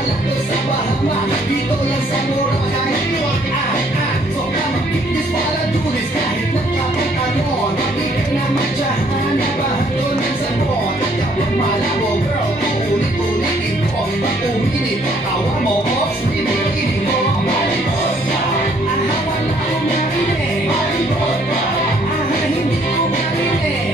Itu yang saya mau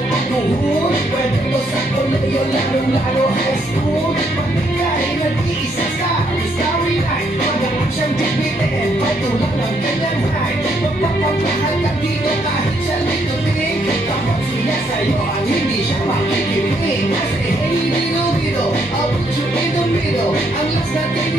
Noon, kwento mo sa koleyo, lalong-lalo high school Pagkakain nag-iisa sa storyline Magawa siyang dividend, patulong ng kanyang height Magpapamahal ka dito kahit siya dito din Kapag siya sa'yo ang hindi siya makikinig Kasi hey, dito dito, I'll put you in the middle Ang last na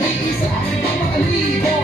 Ladies, I ain't never leave.